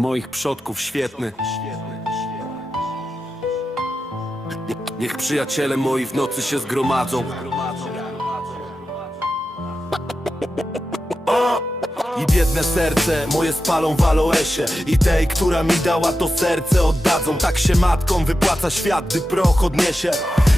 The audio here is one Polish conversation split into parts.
moich przodków świetny. Niech przyjaciele moi w nocy się zgromadzą. I biedne serce moje spalą w aloesie. I tej, która mi dała to serce oddadzą. Tak się matką wypłaca świat, gdy proch odniesie.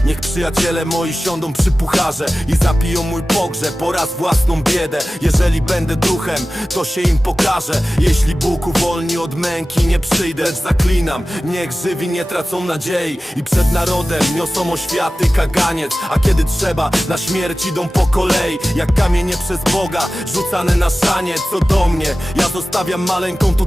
Niech przyjaciele moi siądą przy pucharze I zapiją mój pogrzeb oraz własną biedę. Jeżeli będę duchem, to się im pokażę Jeśli Bóg uwolni od męki, nie przyjdę. Lecz zaklinam, niech żywi nie tracą nadziei. I przed narodem niosą oświaty kaganiec. A kiedy trzeba, na śmierć idą po kolei. Jak kamienie przez Boga, rzucane na szaniec Co do mnie, ja zostawiam maleńką tu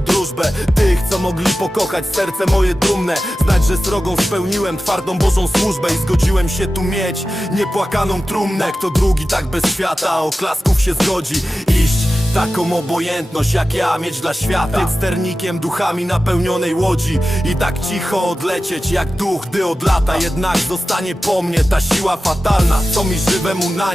drużbę. Tych, co mogli pokochać serce moje dumne. Znać, że srogą spełniłem twardą Bożą służbę I zgodziłem się tu mieć niepłakaną trumnę. Kto drugi tak bez świata, oklasków się zgodzi. Iść Taką obojętność jak ja mieć dla świata. Sternikiem duchami napełnionej łodzi I tak cicho odlecieć jak duch, gdy odlata. Jednak zostanie po mnie ta siła fatalna. Co mi żywemu na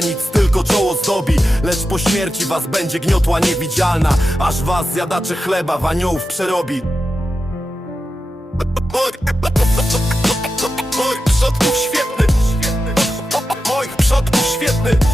nic, tylko czoło zdobi. Lecz po śmierci was będzie gniotła niewidzialna. Aż was zjadacze chleba w aniołów przerobi. Moich przodków świetny Moich przodków świetny